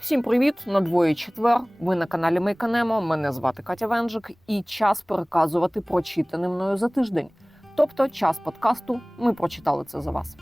Всім привіт! На двоє четвер. Ви на каналі Мейканемо. Мене звати Катя Венжик, і час переказувати прочитане мною за тиждень. Тобто час подкасту. Ми прочитали це за вас.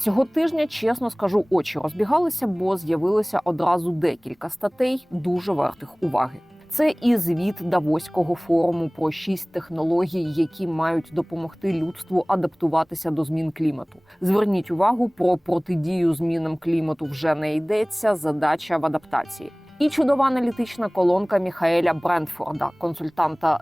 Цього тижня, чесно скажу, очі розбігалися, бо з'явилося одразу декілька статей, дуже вартих уваги. Це і звіт Давоського форуму про шість технологій, які мають допомогти людству адаптуватися до змін клімату. Зверніть увагу про протидію змінам клімату вже не йдеться. Задача в адаптації. І чудова аналітична колонка Міхаеля Брентфорда, консультанта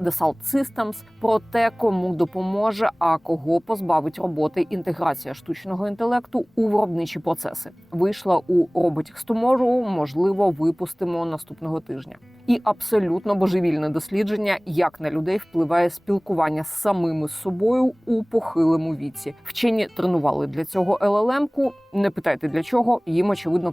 Desalt Systems, про те, кому допоможе, а кого позбавить роботи інтеграція штучного інтелекту у виробничі процеси. Вийшла у Robotics Tomorrow, можливо, випустимо наступного тижня. І абсолютно божевільне дослідження, як на людей впливає спілкування з самими собою у похилому віці. Вчені тренували для цього ЛЛМ-ку. Не питайте для чого, їм очевидно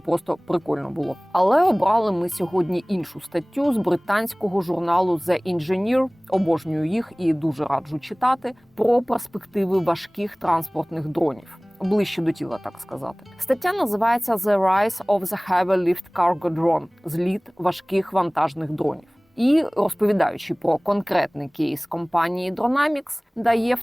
просто прикольно було. Але обрали ми сьогодні іншу статтю з британського журналу The Engineer. Обожнюю їх і дуже раджу читати про перспективи важких транспортних дронів. Ближче до тіла, так сказати. Стаття називається The Rise of the Heavy Lift Cargo Drone – зліт важких вантажних дронів. І розповідаючи про конкретний кейс компанії Dronamics, дає в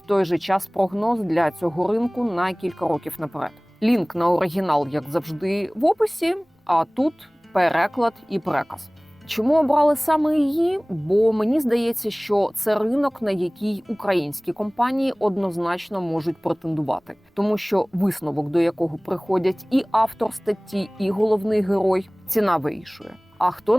той же час прогноз для цього ринку на кілька років наперед. Лінк на оригінал, як завжди, в описі. А тут переклад і переказ. Чому обрали саме її? Бо мені здається, що це ринок, на який українські компанії однозначно можуть претендувати, тому що висновок, до якого приходять і автор статті, і головний герой, ціна вирішує. А хто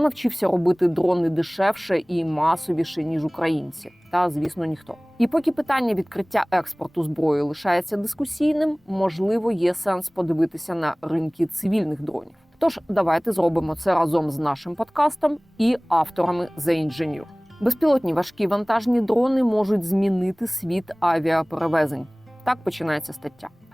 навчився робити дрони дешевше і масовіше ніж українці? Та звісно, ніхто. І поки питання відкриття експорту зброї лишається дискусійним, можливо, є сенс подивитися на ринки цивільних дронів. Тож давайте зробимо це разом з нашим подкастом і авторами The Engineer. Безпілотні важкі вантажні дрони можуть змінити світ авіаперевезень. Так починається стаття.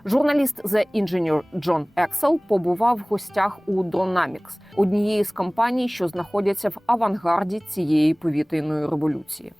Журналіст The Engineer Джон Ексел побував в гостях у Dronamics, однієї з компаній, що знаходяться в авангарді цієї повітряної революції.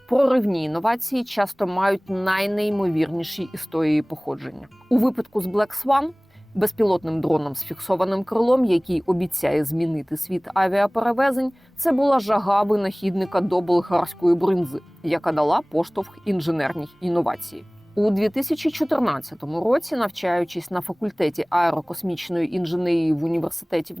Проривні інновації часто мають найнеймовірніші історії походження. У випадку з Black Swan безпілотним дроном з фіксованим крилом, який обіцяє змінити світ авіаперевезень, це була жага винахідника до болгарської бринзи, яка дала поштовх інженерній інновації. У 2014 році, навчаючись на факультеті аерокосмічної інженерії в університеті в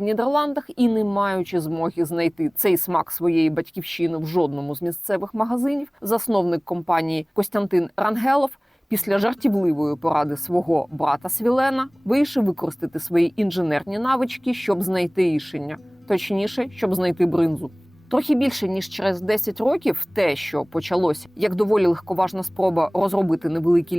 Нідерландах і не маючи змоги знайти цей смак своєї батьківщини в жодному з місцевих магазинів, засновник компанії Костянтин Рангелов після жартівливої поради свого брата Свілена вирішив використати свої інженерні навички, щоб знайти рішення, точніше, щоб знайти бринзу. Трохи більше ніж через 10 років, те, що почалося як доволі легковажна спроба розробити невеликий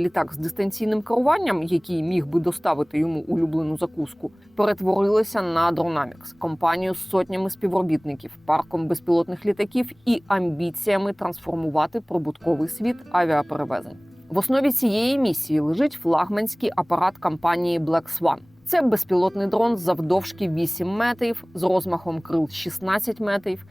літак з дистанційним керуванням, який міг би доставити йому улюблену закуску, перетворилося на Dronamics – компанію з сотнями співробітників, парком безпілотних літаків і амбіціями трансформувати прибутковий світ авіаперевезень. В основі цієї місії лежить флагманський апарат компанії Black Swan. Це безпілотний дрон завдовжки 8 метрів з розмахом крил 16 метрів,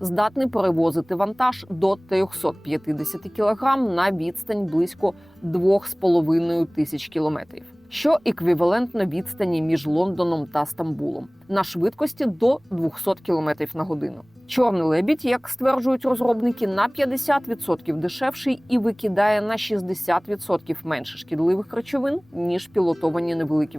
здатний перевозити вантаж до 350 кг на відстань близько 2,5 тисяч кілометрів, що еквівалентно відстані між Лондоном та Стамбулом на швидкості до 200 км на годину. Чорний лебідь, як стверджують розробники, на 50% дешевший і викидає на 60% менше шкідливих речовин ніж пілотовані невеликі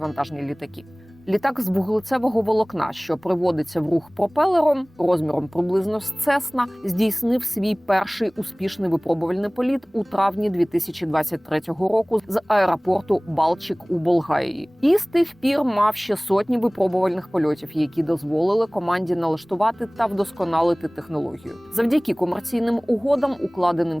вантажні літаки. Літак з вуглецевого волокна, що приводиться в рух пропелером розміром приблизно з Цесна, здійснив свій перший успішний випробувальний політ у травні 2023 року з аеропорту Балчик у Болгарії. І з тих пір мав ще сотні випробувальних польотів, які дозволили команді налаштувати та вдосконалити технологію. Завдяки комерційним угодам, укладеним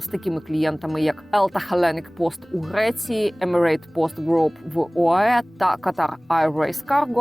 з такими клієнтами, як Elta Hellenic Post у Греції, Emirate Post Group в ОАЕ та Qatar Airways Cargo,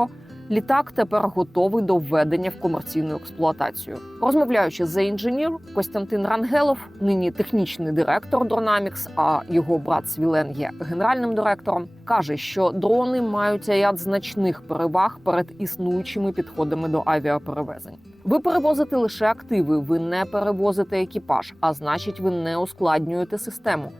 Літак тепер готовий до введення в комерційну експлуатацію. Розмовляючи за інженір, Костянтин Рангелов, нині технічний директор Дронамікс, а його брат Свілен є генеральним директором, каже, що дрони мають ряд значних переваг перед існуючими підходами до авіаперевезень. Ви перевозите лише активи, ви не перевозите екіпаж, а значить, ви не ускладнюєте систему,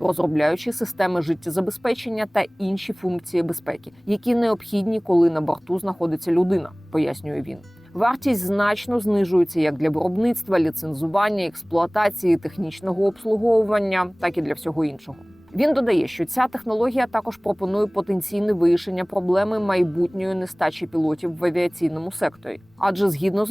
розробляючи системи життєзабезпечення та інші функції безпеки, які необхідні, коли на борту знаходиться людина, пояснює він. Вартість значно знижується як для виробництва, ліцензування, експлуатації, технічного обслуговування, так і для всього іншого. Він додає, що ця технологія також пропонує потенційне вирішення проблеми майбутньої нестачі пілотів в авіаційному секторі. Адже згідно з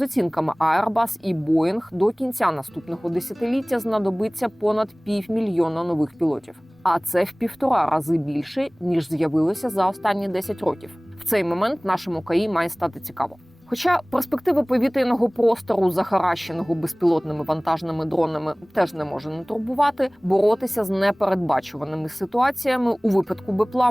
оцінками Airbus і Boeing, до кінця наступного десятиліття знадобиться понад півмільйона нових пілотів. А це в півтора рази більше ніж з'явилося за останні 10 років. В цей момент нашому КАІ має стати цікаво. Хоча перспектива повітряного простору, захаращеного безпілотними вантажними дронами, теж не може не турбувати, боротися з непередбачуваними ситуаціями у випадку БПЛА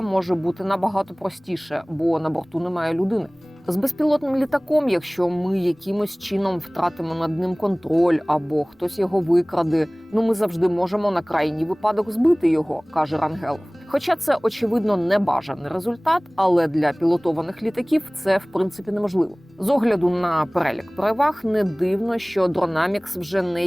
може бути набагато простіше, бо на борту немає людини. З безпілотним літаком, якщо ми якимось чином втратимо над ним контроль або хтось його викраде, ну ми завжди можемо на крайній випадок збити його, каже Рангелов. Хоча це очевидно небажаний результат, але для пілотованих літаків це в принципі неможливо. З огляду на перелік переваг не дивно, що Dronamics вже не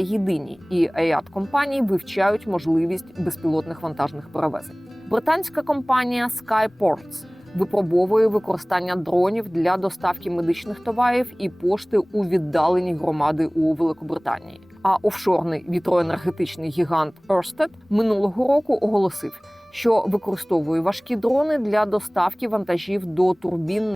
єдині, і AIAT компанії вивчають можливість безпілотних вантажних перевезень. Британська компанія Skyports випробовує використання дронів для доставки медичних товарів і пошти у віддалені громади у Великобританії. А офшорний вітроенергетичний гігант Ørsted минулого року оголосив, що використовує важкі дрони для доставки вантажів до турбін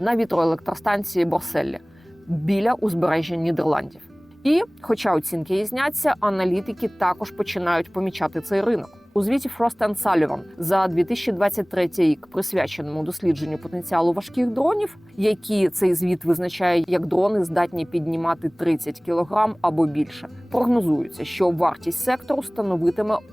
на вітроелектростанції Борселлі біля узбережжя Нідерландів. І, хоча оцінки різняться, аналітики також починають помічати цей ринок. У звіті Frost Sullivan за 2023 рік, присвяченому дослідженню потенціалу важких дронів, які цей звіт визначає як дрони здатні піднімати 30 кг або більше. Прогнозується, що вартість сектору становитиме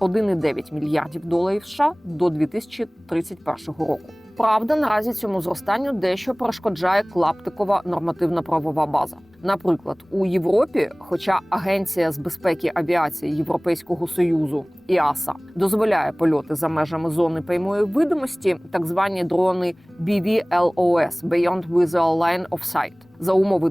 1,9 мільярдів доларів США до 2031 року. Правда, наразі цьому зростанню дещо перешкоджає клаптикова нормативна правова база. Наприклад, у Європі, хоча Агенція з безпеки авіації Європейського союзу ІАСА дозволяє польоти за межами зони прямої видимості, так звані дрони BVLOS – Beyond Visual Line of Sight, за умови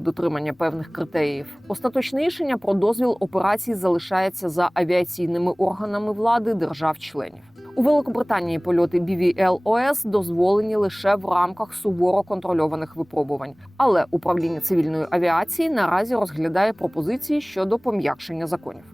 дотримання певних критеріїв. Остаточне рішення про дозвіл операцій залишається за авіаційними органами влади держав-членів. У Великобританії польоти BVLOS дозволені лише в рамках суворо контрольованих випробувань, але управління цивільної авіації наразі розглядає пропозиції щодо пом'якшення законів.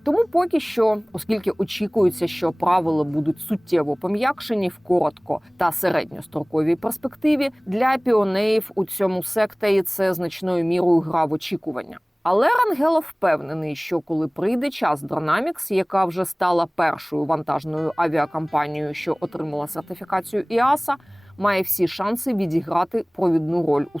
Тому поки що, оскільки очікується, що правила будуть суттєво пом'якшені в коротко та середньостроковій перспективі, для піонеїв у цьому секторі це значною мірою гра в очікування. Але Рангелов впевнений, що коли прийде час Dronamics, яка вже стала першою вантажною авіакомпанією, що отримала сертифікацію ІАСА, має всі шанси відіграти провідну роль у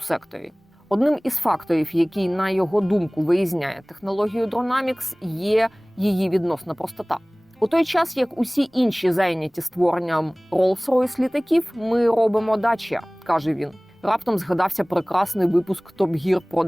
секторі. Одним із факторів, який на його думку виїзняє технологію Dronamics, є її відносна простота. У той час, як усі інші зайняті створенням Rolls-Royce літаків, ми робимо дача, каже він. Раптом згадався прекрасний випуск Топ Гір про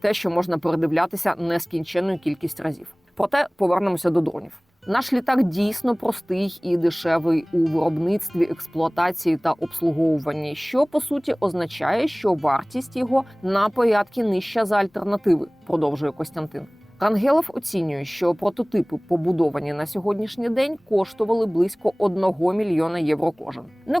те, що можна передивлятися нескінченну кількість разів. Проте повернемося до дронів. Наш літак дійсно простий і дешевий у виробництві, експлуатації та обслуговуванні, що по суті означає, що вартість його на порядки нижча за альтернативи, продовжує Костянтин. Рангелов оцінює, що прототипи, побудовані на сьогоднішній день, коштували близько 1 мільйона євро кожен. Не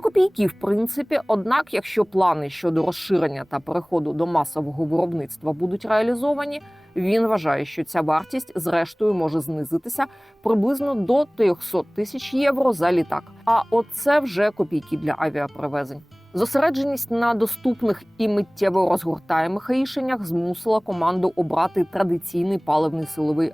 копійки, в принципі, однак, якщо плани щодо розширення та переходу до масового виробництва будуть реалізовані, він вважає, що ця вартість зрештою може знизитися приблизно до 300 тисяч євро за літак. А оце вже копійки для авіаперевезень. Зосередженість на доступних і миттєво розгортаємих рішеннях змусила команду обрати традиційний паливний силовий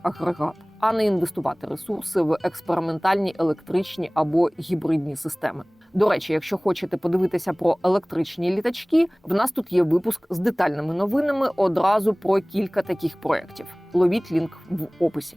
агрегат, а не інвестувати ресурси в експериментальні електричні або гібридні системи. До речі, якщо хочете подивитися про електричні літачки, в нас тут є випуск з детальними новинами одразу про кілька таких проєктів. Ловіть лінк в описі.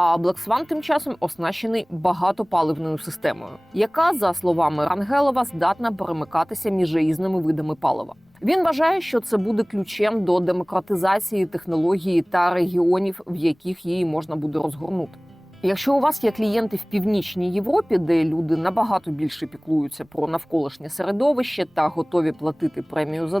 А Black Swan тим часом оснащений багатопаливною системою, яка, за словами Рангелова, здатна перемикатися між різними видами палива. Він вважає, що це буде ключем до демократизації технології та регіонів, в яких її можна буде розгорнути. Якщо у вас є клієнти в північній Європі, де люди набагато більше піклуються про навколишнє середовище та готові платити премію за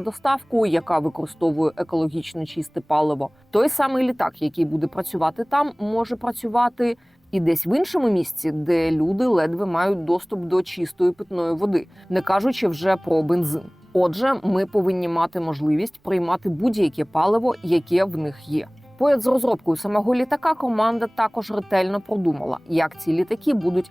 доставку, яка використовує екологічно чисте паливо, той самий літак, який буде працювати там, може працювати і десь в іншому місці, де люди ледве мають доступ до чистої питної води, не кажучи вже про бензин. Отже, ми повинні мати можливість приймати будь-яке паливо, яке в них є. Поряд з розробкою самого літака команда також ретельно продумала, як ці літаки будуть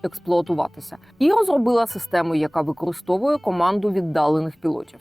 експлуатуватися, і розробила систему, яка використовує команду віддалених пілотів.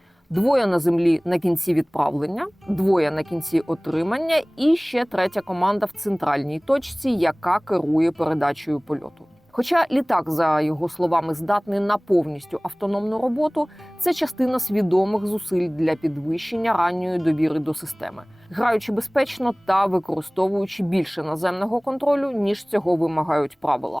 Двоє на землі на кінці відправлення, двоє на кінці отримання, і ще третя команда в центральній точці, яка керує передачею польоту. Хоча літак, за його словами, здатний на повністю автономну роботу, це частина свідомих зусиль для підвищення ранньої довіри до системи, граючи безпечно та використовуючи більше наземного контролю, ніж цього вимагають правила.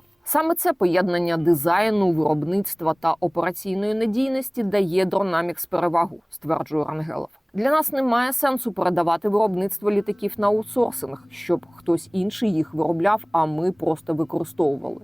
Саме це поєднання дизайну, виробництва та операційної надійності дає Dronamics перевагу, стверджує Рангелов. Для нас немає сенсу передавати виробництво літаків на аутсорсинг, щоб хтось інший їх виробляв, а ми просто використовували.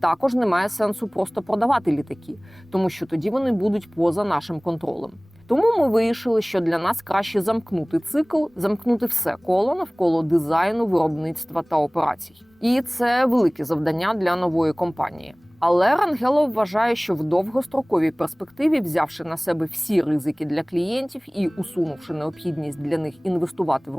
Також немає сенсу просто продавати літаки, тому що тоді вони будуть поза нашим контролем. Тому ми вирішили, що для нас краще замкнути цикл, замкнути все коло навколо дизайну, виробництва та операцій. І це велике завдання для нової компанії. Але Рангелов вважає, що в довгостроковій перспективі, взявши на себе всі ризики для клієнтів і усунувши необхідність для них інвестувати в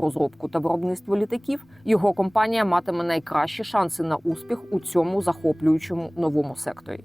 розробку та виробництво літаків, його компанія матиме найкращі шанси на успіх у цьому захоплюючому новому секторі.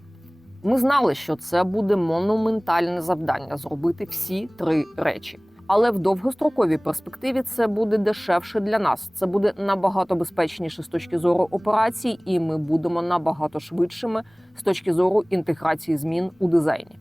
Ми знали, що це буде монументальне завдання зробити всі три речі. Але в довгостроковій перспективі це буде дешевше для нас. Це буде набагато безпечніше з точки зору операцій, і ми будемо набагато швидшими з точки зору інтеграції змін у дизайні.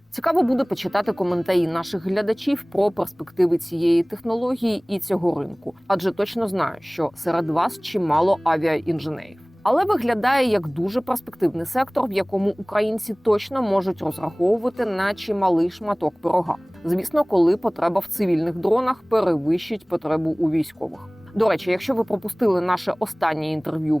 Цікаво буде почитати коментарі наших глядачів про перспективи цієї технології і цього ринку, адже точно знаю, що серед вас чимало авіаінженерів. Але виглядає як дуже перспективний сектор, в якому українці точно можуть розраховувати на чималий шматок пирога. Звісно, коли потреба в цивільних дронах перевищить потребу у військових. До речі, якщо ви пропустили наше останнє інтерв'ю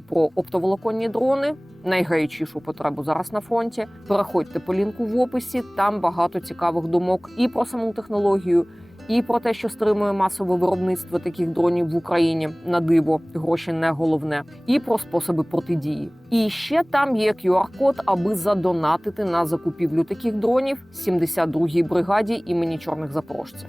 про оптоволоконні дрони, найгарячішу потребу зараз на фронті, переходьте по лінку в описі. Там багато цікавих думок і про саму технологію, і про те, що стримує масове виробництво таких дронів в Україні на диво, гроші не головне, і про способи протидії. І ще там є QR-код, аби задонатити на закупівлю таких дронів 72-й бригаді імені чорних запорожців.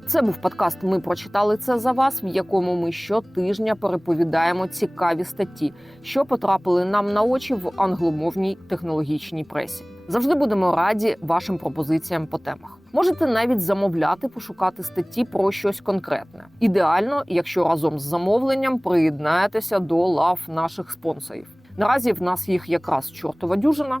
Це був подкаст. Ми прочитали це за вас, в якому ми щотижня переповідаємо цікаві статті, що потрапили нам на очі в англомовній технологічній пресі. Завжди будемо раді вашим пропозиціям по темах. Можете навіть замовляти, пошукати статті про щось конкретне. Ідеально, якщо разом з замовленням приєднаєтеся до лав наших спонсорів. Наразі в нас їх якраз чортова дюжина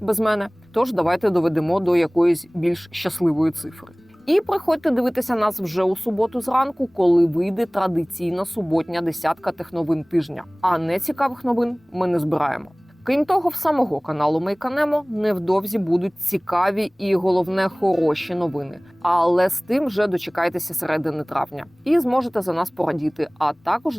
без мене. Тож давайте доведемо до якоїсь більш щасливої цифри. І приходьте дивитися нас вже у суботу зранку, коли вийде традиційна суботня десятка техновин тижня. А нецікавих новин ми не збираємо. Крім того, в самого каналу Мейканемо невдовзі будуть цікаві і головне хороші новини. Але з тим вже дочекайтеся середини травня і зможете за нас порадіти. А також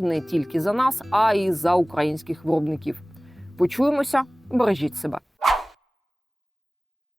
не тільки за нас, а й за українських виробників. Почуємося, бережіть себе.